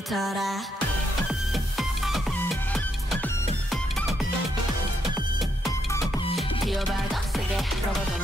붙어라. 뛰어봐 더 세게 uh-huh,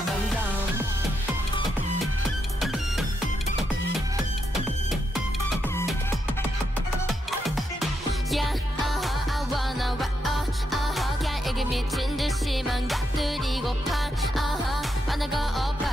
uh-huh 그냥 이게 미친 듯이 망가뜨리고파 uh-huh. 만나고 오빠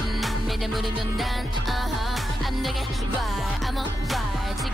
음, 믿음 무리면 난 uh-huh. I'm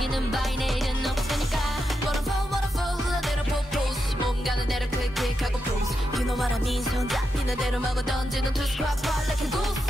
지기는 바이 내일은 없으니까 Waterfall, waterfall 흘러내려 propose 몸 가는 대로 quick-quick하고 pose You know what I mean 손 잡히는 대로 먹어 던지는 two squat bar like a goose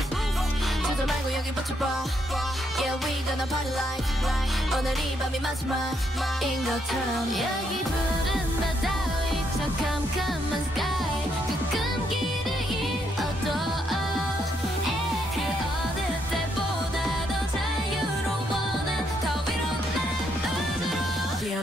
주저 말고 여기 붙여봐 Yeah we gonna party like 오늘 이 밤이 마지막인 것처럼 여기 푸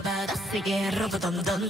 난 우주로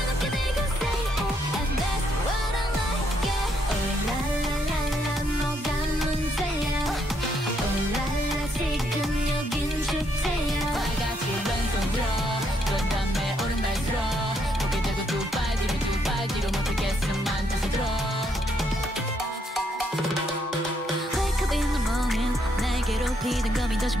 피던 금이 doesn't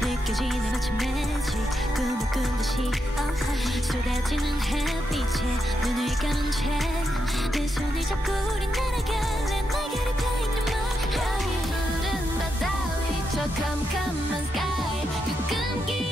느껴지는 마치 매직 꿈을 꾼 듯이 oh, 쏟아지는 햇빛에 눈을 감은 채내 손을 잡고 우리 날아갈래 날개를 펴있는 말 여기 푸른 바다 위쳐 캄캄한 sky 그 끈기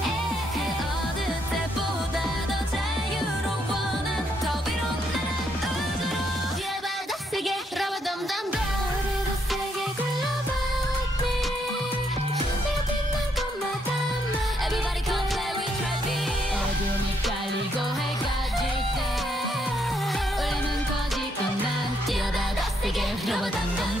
我等等